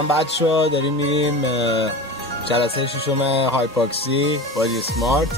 سلام بچه داریم میریم جلسه ششم هایپاکسی بادی سمارت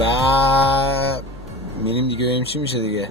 و میریم دیگه ببینیم چی میشه دیگه.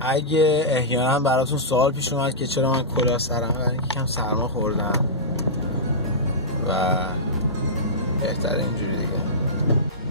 اگه احیانا براتون سوال پیش اومد که چرا من کلاه سرم برای اینکه کم سرما خوردم و بهتره اینجوری دیگه.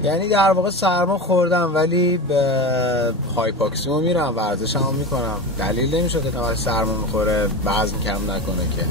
یعنی در واقع سرما خوردم ولی به هایپاکسیمو میرم ورزشمو می‌کنم. دلیل نمیشه که سرما می‌خوره وزن کم نکنه که.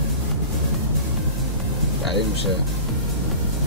دلیل میشه.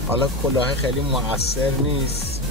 حالا کلاه خیلی مؤثر نیست.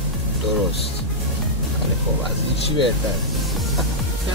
درست. ولی خب از این چی بهتر؟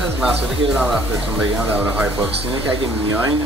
از مسئله که دارم وقتتون بگم در هایپاکسی که اگه میاین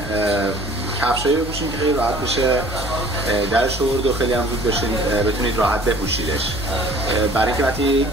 کفشایی بپوشین که خیلی راحت بشه درش ورد و خیلی هم زود بشین بتونید راحت بپوشیدش. برای اینکه وقتی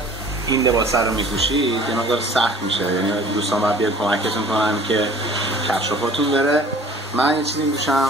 این لباس رو میپوشید یه مقدار سخت میشه. یعنی دوستان باید بیاد کمکتون کنم که کفش پاتون بره. من یه چیزی میپوشم.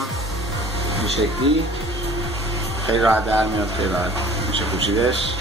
این شکلی خیلی راحت در میاد خیلی راحت میشه پوشیدش.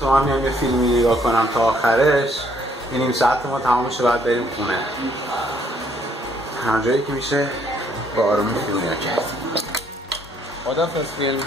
تو هم میام یه فیلمی نگاه کنم تا آخرش این نیم ساعت ما تمام میشه بعد بریم خونه. هر جایی که میشه با آرومی فیلم نگاه کرد خدا فیلم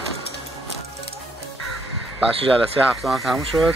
بخش جلسه هفته هم تموم شد.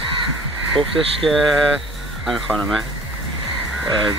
گفتش که همین خانمه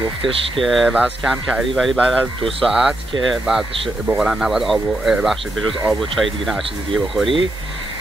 گفتش که وزن کم کردی ولی بعد از دو ساعت که بعدش بقولا نباید آب و بخش به جز آب و چای دیگه نه چیز دیگه بخوری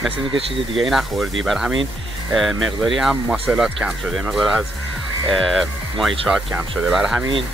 مثل اینکه چیز دیگه ای نخوردی. بر همین مقداری هم ماسلات کم شده مقدار از مایچات کم شده. برای همین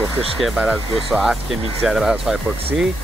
گفتش که بعد از دو ساعت که میگذره بعد از هایپوکسی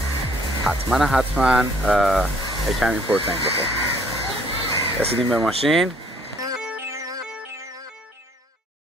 حتما حتما کمی پروتئین بخور. رسیدیم به ماشین.